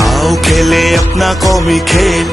आओ खेले अपना कौमी खेल।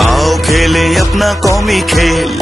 आओ खेले अपना कौमी खेल।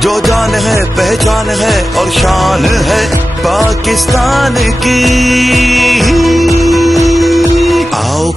जो जान है, पहचान है और शान है पाकिस्तान की।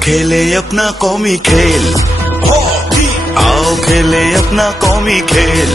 खेले अपना कौमी खेल। आओ खेले अपना कौमी खेल।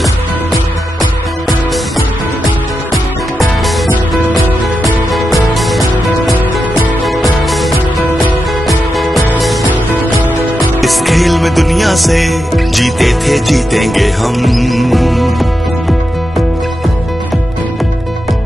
इस खेल में दुनिया से जीते थे, जीतेंगे हम।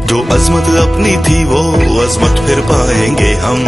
जो अजमत अपनी थी, वो अजमत फिर पाएँगे हम।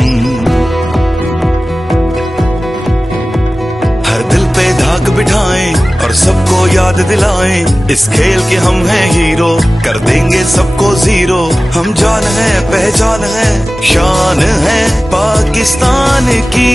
धाक बिठाएँ और सबको याद दिलाएँ। इस खेल के हम हैं हीरो, कर देंगे सबको ज़ीरो। हम जान है, पहचान है, शान है पाकिस्तान की।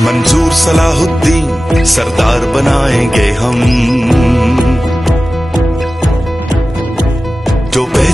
मंजूर सलाहुद्दीन सरदार बनाएँगे हम।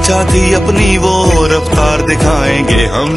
जो थी अपनी वो रफ्तार दिखाएँगे हम।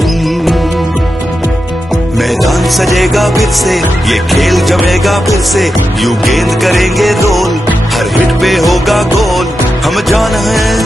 मैदान सजेगा फिर से, ये खेल जमेगा फिर से, यू गेंद करेंगे रोल हर हिट पे होगा गोल हम जान है,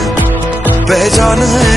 पहचान है,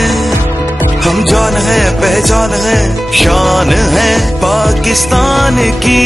हम जान है, पहचान है, शान है पाकिस्तान की।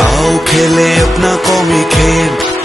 आओ खेले अपना कौमी खेल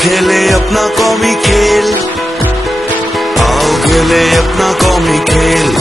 खेले अपना कौमी खेल। आओ खेले अपना कौमी खेल।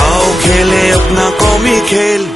आओ खेले अपना कौमी खेल।